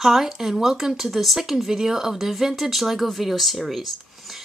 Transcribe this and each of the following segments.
Hi and welcome to the second video of the Vintage LEGO video series.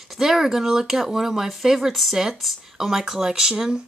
Today we're going to look at one of my favorite sets of my collection.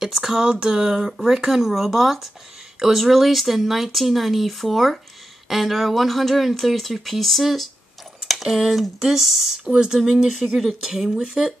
It's called the Recon Robot. It was released in 1994 and there are 133 pieces and this was the minifigure that came with it.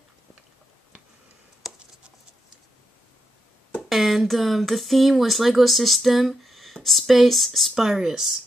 And um, the theme was LEGO System Space Spyrius.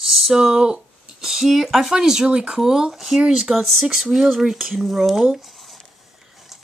So here, I find he's really cool. Here he's got six wheels where he can roll.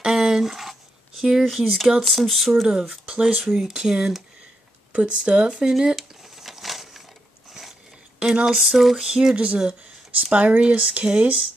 And here he's got some sort of place where you can put stuff in it. And also here there's a Spyrius case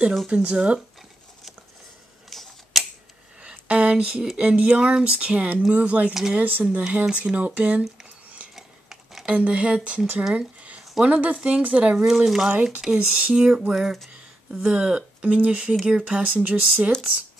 that opens up. And, he, and the arms can move like this and the hands can open and the head can turn. One of the things that I really like is here where the minifigure passenger sits.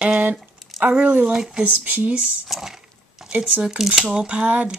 And I really like this piece. It's a control pad.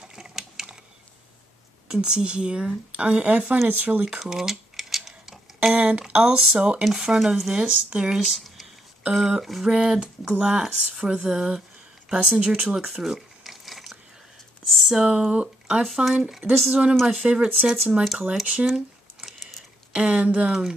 You can see here. I, I find it's really cool. And also in front of this there's a red glass for the passenger to look through. So I find this is one of my favorite sets in my collection. And um,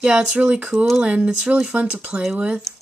yeah, it's really cool and it's really fun to play with.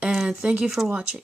And thank you for watching.